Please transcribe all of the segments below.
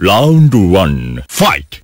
Round one, fight!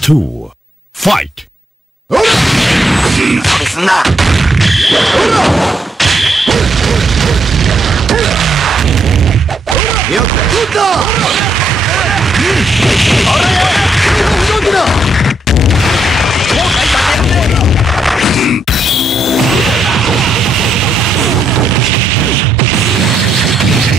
Two, fight!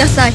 なよっと動くななさい。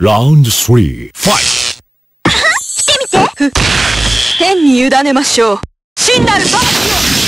Round 3 Fight! 来てみて。天に委ねましょう。真なるバーを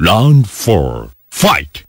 Round 4 Fight! こ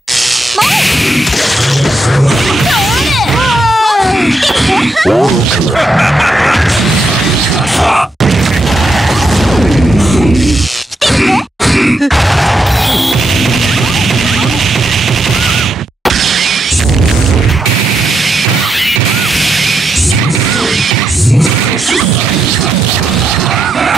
Oh,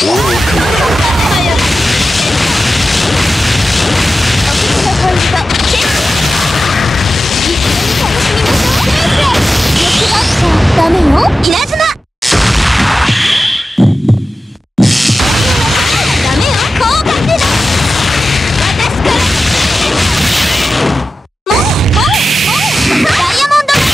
Whoa.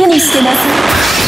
楽にしてなさい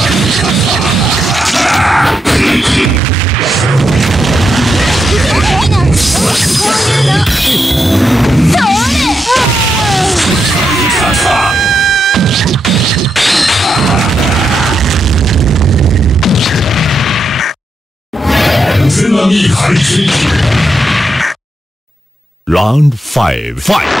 Round 5. Fight!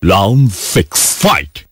ラウンド6ファイト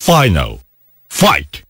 Final. Fight!